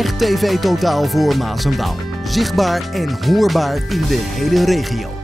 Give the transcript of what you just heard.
echt tv-totaal voor Maas en Waal. Zichtbaar en hoorbaar in de hele regio.